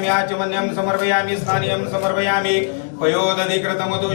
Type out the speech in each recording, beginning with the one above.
समर्पयामि, आचमन्यं समर्पयामि, स्नानीयं समर्पयामि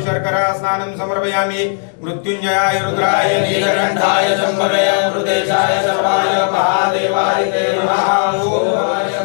शर्करा स्नानं समर्पयामि, मृत्युञ्जयाय रुद्राय नीलकण्ठाय शम्भवे अमृतेशाय सर्वाय महादेवाय ते नमः।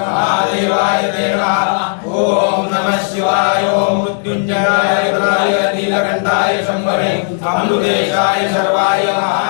महादेवाय ते नमः। ॐ नमः शिवाय, ॐ मृत्युञ्जयाय रुद्राय नीलकण्ठाय शम्भवे अमृतेशाय सर्वाय महादेवाय।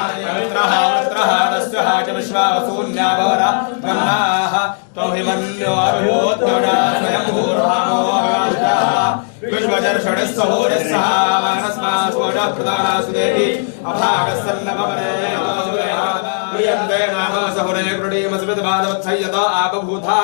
च विश्वावसून्याभर विश्वचर्षणस्सहोरस्सः वानस्मास्फोटप्रदानासुदेहि अभागस्सल्लभवने प्रियन्ते नाहो सहुरे क्रुडीमस्मितबादवत्सय्यत आपभूता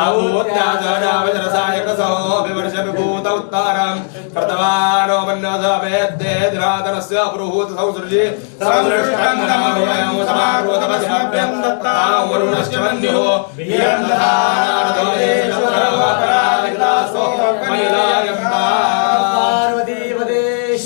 आवोत्याचारावचरसायकसो विवर्ष विभूत उत्तारम् कृतवानो मन्नोदवेद्ये दिरातनस्य पुरुहूत संसृजि संसृष्टं नमो वयं समारोतमस्मभ्यं दत्ता वरुणश्च मन्यो वियन्दता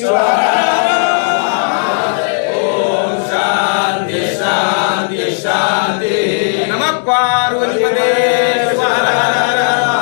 पार्वतीपदे शान्ति शान्ति शान्ति नमः पार्वतीपदे हर हर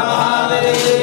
महादेव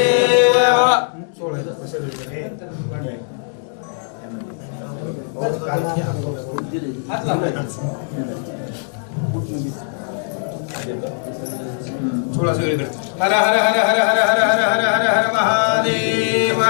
थोड़ा सा इधर हर हर हर हर हर हर हर हर हर हर महादेव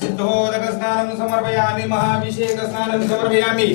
സിദ്ധോദക സ്നാനം സമർപ്പയാമി മഹാഭിഷേക സ്നാനം സമർപ്പയാമി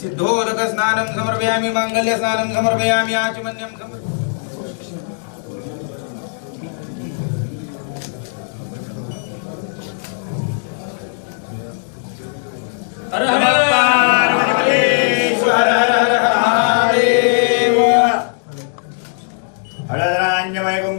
സിദ്ധോദക സ്നാനം സമർപ്പയാമി മംഗല്യ സ്നാനം സമർപ്പയാമി. ആചുമന്യം സമർപ്പ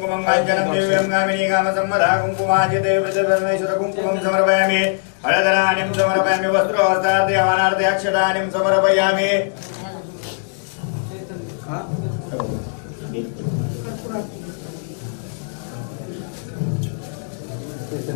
కుంకుమం వాంఛనం దివ్యం గామిని కామ సమ్మదా కుంకుమాజితే పృథివేశ్వర కుంకుమం సమర్పయామి హళదనానిం సమర్పయామి వస్త్రోవస్త్రార్థి అవనార్థి అక్షరానిం సమర్పయామి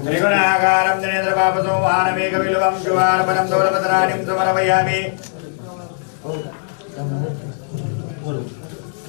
త్రిగుణాకారం దినేంద్రపాప సంహానమేక విలువం శుభార్పణం దౌలపతనానిం సమర్పయామి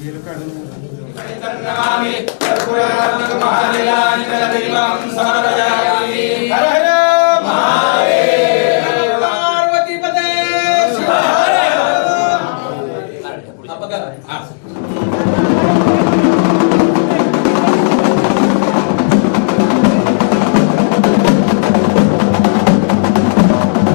వీలుకడు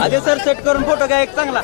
अरे सर सेट करून फोटो घ्या एक चांगला.